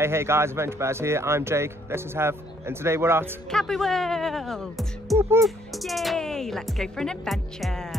Hey, hey guys, Adventure Bears here. I'm Jake, this is Hev, and today we're at Cadbury World! Whoop Whoop. Yay! Let's go for an adventure.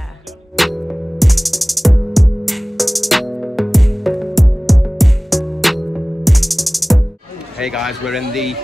Hey guys, we're in the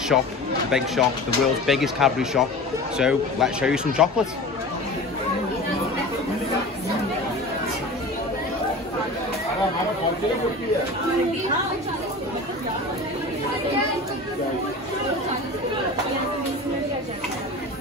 shop, the big shop, the world's biggest Cadbury shop. So let's show you some chocolate.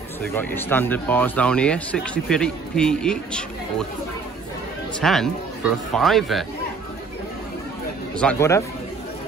So you've got your standard bars down here, 60p each, or 10 for a fiver. Is that good, Ev?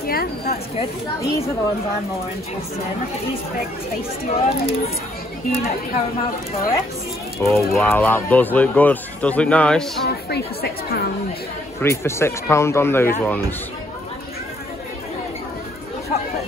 Yeah, that's good. These are the ones I'm more interested in. Look at these big tasty ones. Peanut caramel forest. Oh wow, that does look good. Does look nice. Oh, three for six pounds. Three for six pound on those Yeah. ones.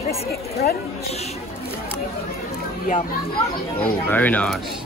Biscuit crunch. Yum. Oh, very nice.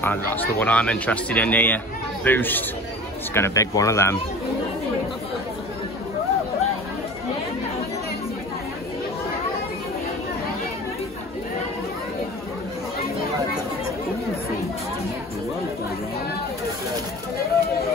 And that's the one I'm interested in here. Boost. Let's get a big one of them.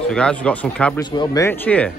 So guys, we've got some Cadbury's little merch here.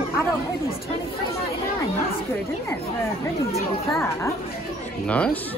Oh, adult hoodies, twenty three ninety nine. That's good, isn't it? For a hoodie, to be fair. Nice.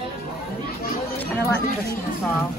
And I like the cushion as well.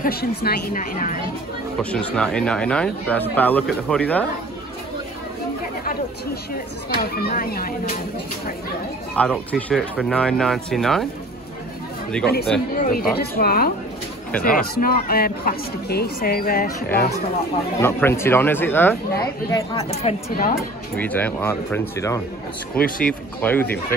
Cushion's nineteen ninety nine. Cushions 19.99. There's a better look at the hoodie there. You can get the adult t-shirts as well for nine ninety nine, which is pretty good. Adult t-shirts for 9.99. Have you got and it's the, embroidered the as well. Look at So that. it's not um, plasticky, so uh, should Yeah. last a lot longer. Not printed on, is it there? No, we don't like the printed on. We don't like the printed on. Exclusive clothing for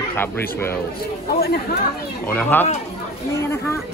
Cadbury's World. Oh, and a hat. On a hat. Me and a hat.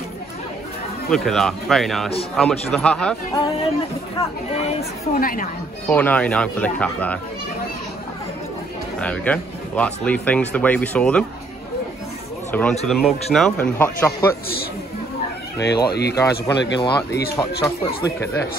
Look at that. Very nice. How much does the hat have? Um, the cap is four ninety nine. Four ninety nine for the cap there. There we go. Well, let's leave things the way we saw them. So we're on to the mugs now and hot chocolates. Now, a lot of you guys are going to like these hot chocolates. Look at this.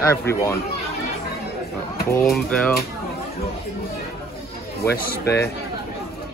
Everyone. Got Bournville, Wispa,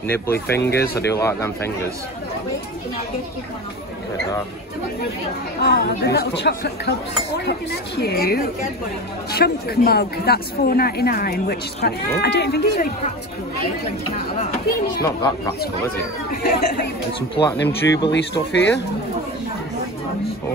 Nibbly Fingers. I do like them fingers. Look at that. Oh, the little chocolate cups, cups cute. Chunk mug, that's four ninety nine, which is quite. I don't think it's very practical. Drinking out of that. It's not that practical, is it? and some Platinum Jubilee stuff here.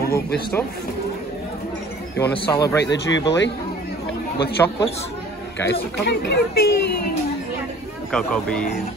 All lovely stuff. You want to celebrate the Jubilee with chocolates? Guys, the Cocoa bean. cocoa bean.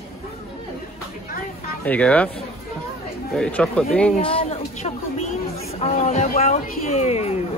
Here you go, Ev. Your chocolate beans. Yeah, little chocolate beans. Oh, they're well cute.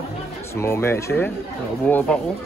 Some more merch here. A water bottle,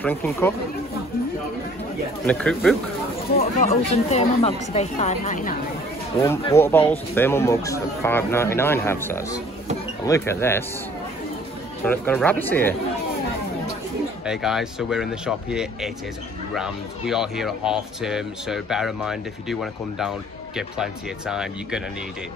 drinking cup, and a cookbook. Water bottles and thermal mugs are both five ninety nine. Warm water bottles, thermal mugs at five ninety nine. Have says. And look at this. So I've got a rabbit here. Hey guys, so we're in the shop here. It is rammed. We are here at half term, so bear in mind if you do want to come down, get plenty of time. You're gonna need it.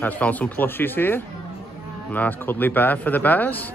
I've found some plushies here. Nice cuddly bear for the bears.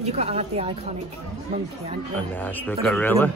You've got to have the iconic monkey, haven't you? And there's the gorilla.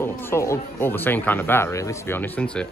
Bum, bum. Oh, sort of all the same kind of bear, really, to be honest, isn't it?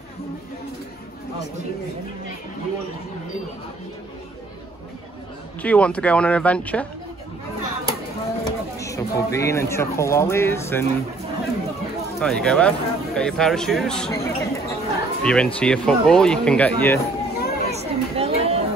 Do you want to go on an adventure? Chocolate bean and chocolate lollies and there you go, Ev. Get your pair of shoes. If you're into your football, you can get your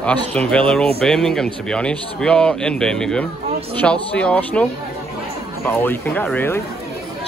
Aston Villa or Birmingham. To be honest, we are in Birmingham. Chelsea, Arsenal. That's about all you can get, really.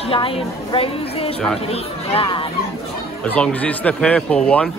Giant roses, Giant. I could eat them. As long as it's the purple one.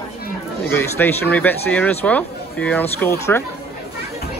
You got your stationery bits here as well. If you're on a school trip.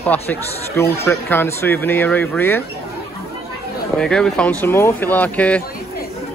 Classic school trip kind of souvenir over here. There you go, we found some more if you like uh,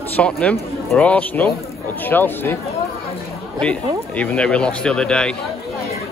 Tottenham or Arsenal or Chelsea. But even though we lost the other day,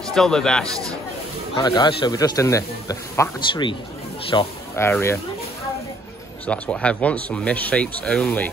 still the best. Alright guys, so we're just in the, the factory shop area. So that's what Hev wants, some misshapes only.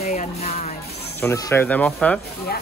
They are nice. Do you want to show them off, Hev? Yeah.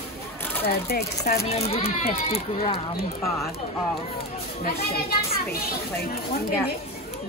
a big 750 gram bag of milkshakes, basically. You can get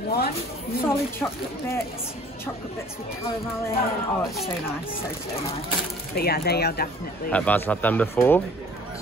one solid chocolate bits, chocolate bits with caramel in. Oh, it's so nice, so, so nice. But yeah, they are definitely... Uh, Vaz had them before,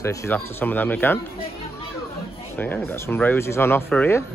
so she's after some of them again. So yeah, got some roses on offer here.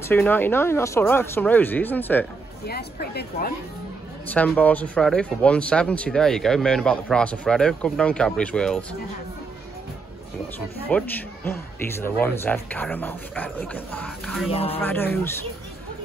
Two ninety nine. That's all right for some roses, isn't it? Yeah, it's a pretty big one. 10 bars of Freddo for 170 there you go moaning about the price of Freddo come down Cadbury's World. We've got some fudge. These are the ones that have caramel Freddo look at that. Caramel yeah. Freddos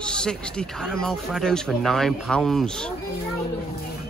60 caramel Freddos for nine pounds.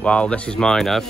Wow this is mine Ev.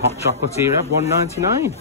Hot chocolate here Ev 199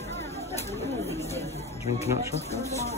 drinking hot chocolate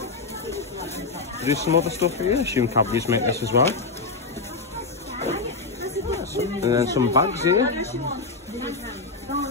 there's some other stuff here. I assume Cadbury's make this as well and then some bags here.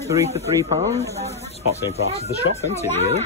Three for three pounds. It's about the same price as the shop, isn't it really?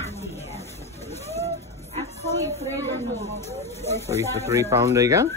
Three for three pound again.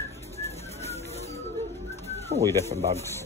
All different bags.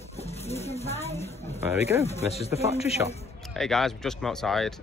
There we go. This is the factory shop. Hey guys, we've just come outside.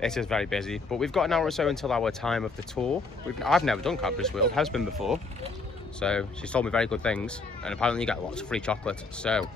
It is very busy, but we've got an hour or so until our time of the tour. We've, I've never done Cadbury's World, has been before. So she's told me very good things, and apparently you get lots of free chocolate. So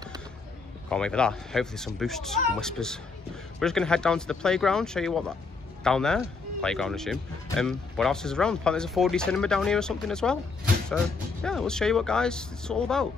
can't wait for that. Hopefully some boosts and Wispas. We're just gonna head down to the playground, show you what that down there. Playground, I assume. And um, what else is around? Apparently there's a 4D cinema down here or something as well. So yeah, we'll show you what guys it's all about.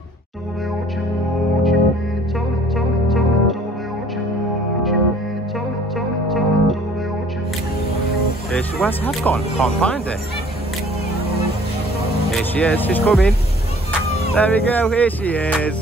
Where's Hev gone? Can't find it. Here she is, she's coming. There we go, here she is.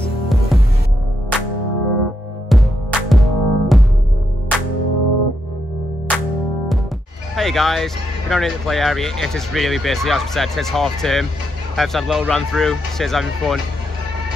Hey guys, we're not in the play area. It is really busy, as we said, it's half term. I've had a little run through, she's having fun.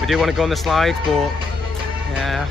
We do want to go on the slide, but yeah.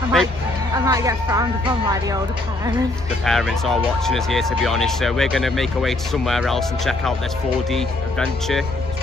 I might, I might get frowned upon by the older parents. The parents are watching us here, to be honest, so we're going to make our way to somewhere else and check out this 4D adventure.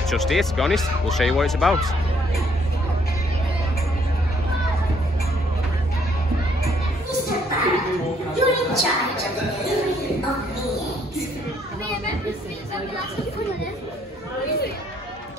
just here, to be honest. We'll show you what it's about.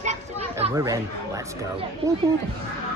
And we're in. Let's go.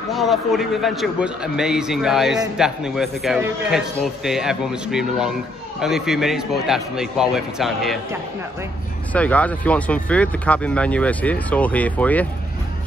Wow, that 4D adventure was amazing, guys. Brilliant. Definitely worth a go. So Kids loved it. Everyone was screaming along. Only a few minutes, but definitely well worth your time here. Definitely. So, guys, if you want some food, the cabin menu is here. It's all here for you.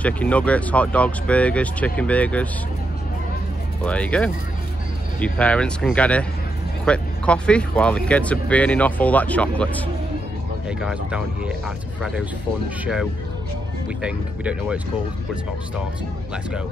Chicken nuggets, hot dogs, burgers, chicken burgers. Well, there you go. You parents can get a quick coffee while the kids are burning off all that chocolate. Hey guys, we're down here at Freddo's Fun Show we think. We don't know what it's called, but it's about to start. Let's go.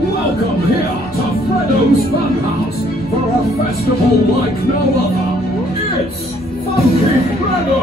Welcome here to Freddo's Funhouse for a festival like no other. It's Funky Freddo!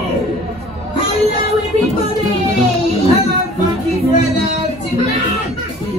Hello everybody! Hello Funky Freddo!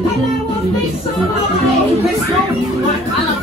Hello on this side! Hello, Crystal! My colour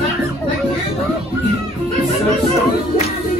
thank you! So, so.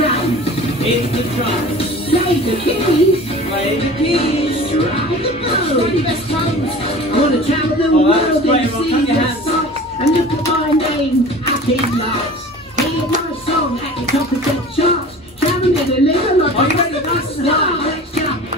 Drums. It's the drums. Play the keys. Play the keys. Ride the boat. Strike the best tones. I want to travel the oh, world and see the sights. And look at my name at these lights. Hear my song at the top of the charts. Travel in a little like a very nice star. Let's jump.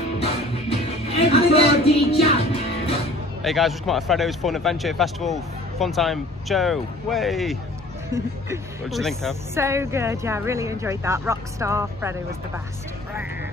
Everybody jump. Hey guys, just come out of Freddo's Fun Adventure Festival. Fun time, Joe, way! What did you think, Kev? So good, yeah, really enjoyed that. Rockstar Freddo was the best.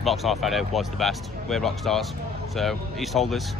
Rockstar Freddo was the best. We're rock stars, so he's told us.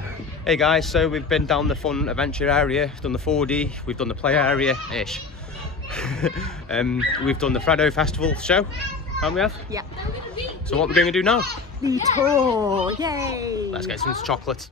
Hey guys, so we've been down the fun adventure area, done the 4D, we've done the play area-ish. um, we've done the Freddo Festival show, haven't we have? Yeah. So what we're going to do now? The tour, yay! Let's get some chocolate.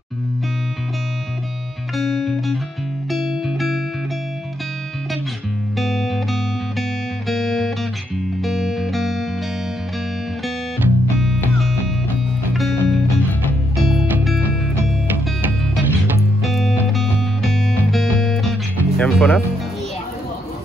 Having fun, Ev? Yeah.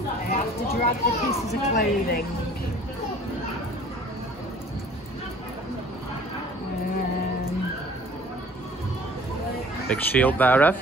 I have to drag the pieces of clothing. Um, Big shield there, Ev.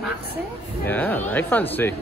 Massive. Yeah, very fancy.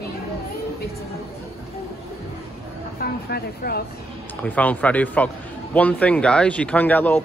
I found Freddy Frog. We found Freddy Frog. One thing, guys, you can get a little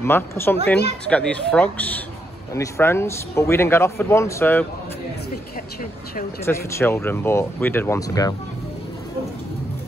map or something to get these frogs and his friends, but we didn't get offered one, so It's for children. it says for children, but we did want to go.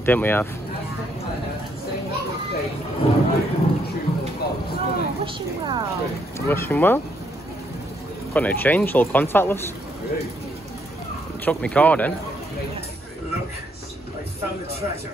Didn't we, Ev? Oh, wish you well. Wish him well. Got no change, all contactless. Chuck my card in. Look, I found the treasure.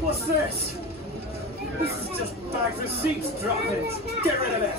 What's this? This is just bag receipts dropped in. Get rid of it.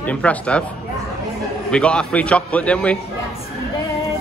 You impressed, Ev? We got our free chocolate, didn't we? Yes, we did.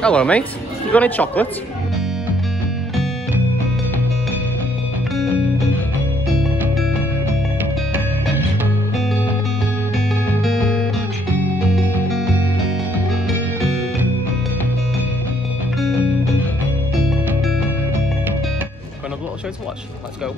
Hello, mate. You got any chocolate? Got another little show to watch. Let's go.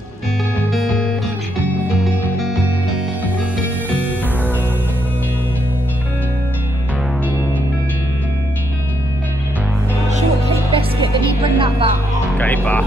Shortcake biscuit, did you bring that back? Get it back.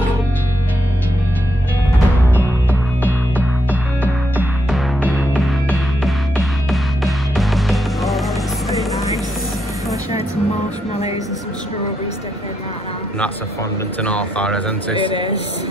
I wish I had some marshmallows and some strawberries to in like that. And that's a fondant and half hour, isn't it? It is.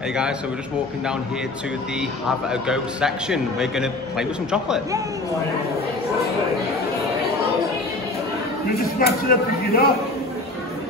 Hey guys, so we're just walking down here to the Have a Go section. We're gonna play with some chocolate. You just smash it up, pick it up,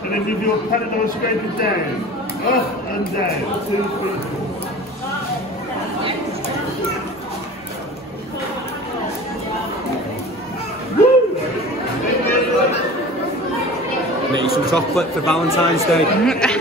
and then you do a pat it on scrape it down. Up and down. Two, three, four. Need some chocolate for Valentine's Day.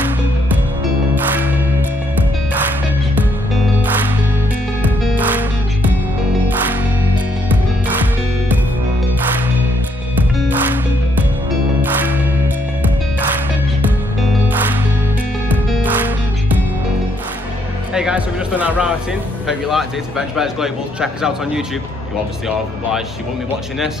guys, so we've just done our routing. Hope you liked it. Veg Bears Global. Check us out on YouTube. You obviously are obliged. You wouldn't be watching this.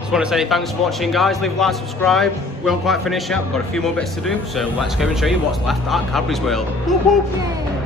Just want to say thanks for watching, guys. Leave a like, subscribe. We aren't quite finished yet. We've got a few more bits to do. So let's go and show you what's left at Cadbury's World. Whoop, whoop.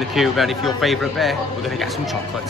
In the queue ready for your favourite beer. We're going to get some chocolate.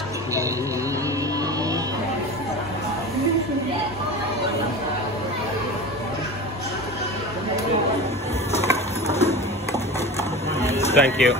Thank you.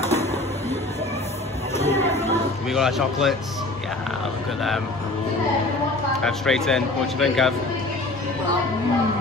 We got our chocolates. Yeah, look at them. Go straight in. What do you think, Gav?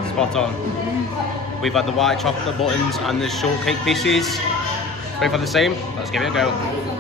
Spot on. We've had the white chocolate buttons and the shortcake pieces. Ready for the same? Let's give it a go.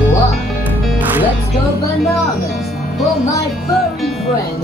Let's go bananas for my furry friend.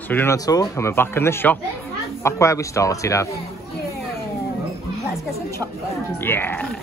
So we're doing a tour and we're back in the shop. Back where we started, Ev. Yeah. Let's get some chocolate. Yeah.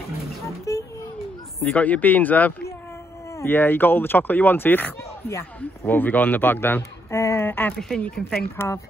You got your beans, Ev? Yeah. Yeah, you got all the chocolate you wanted? Yeah. What have we got in the bag then? Uh, everything you can think of.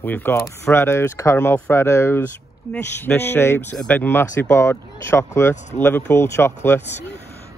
We've got Freddos, caramel Freddos, Misshapes, a big massive bar chocolate, Liverpool chocolate.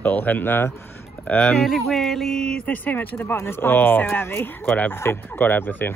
Little hint there. Um, Curly Wurlies. There's so much at the bottom. This bag Oh. is so heavy. got everything, got everything.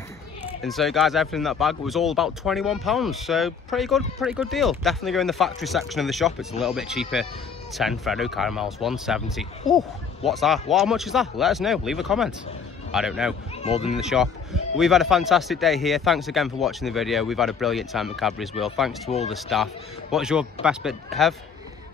And so guys, everything in that bag was all about 21 pounds. So pretty good, pretty good deal. Definitely go in the factory section of the shop. It's a little bit cheaper. 10 Freddo caramels, 170. Oh, what's that? Well, how much is that? Let us know, leave a comment. I don't know, more than in the shop. We've had a fantastic day here. Thanks again for watching the video. We've had a brilliant time at Cadbury's Wheel. Thanks to all the staff. What's your best bit, Hev?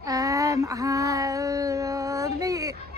Um, uh,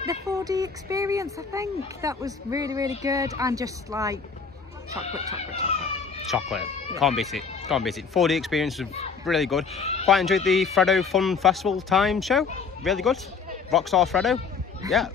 the, the 4D experience, I think that was really, really good, and just like chocolate, chocolate, chocolate. chocolate. Can't beat it. Can't beat it. 4D experience was really good. Quite enjoyed the Freddo Fun Festival time show. Really good. Rockstar Freddo. Yeah.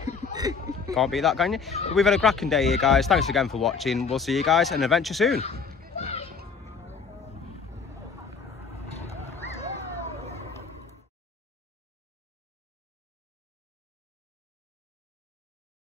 Can't beat that, can you? We've had a cracking day here, guys. Thanks again for watching. We'll see you guys an adventure soon.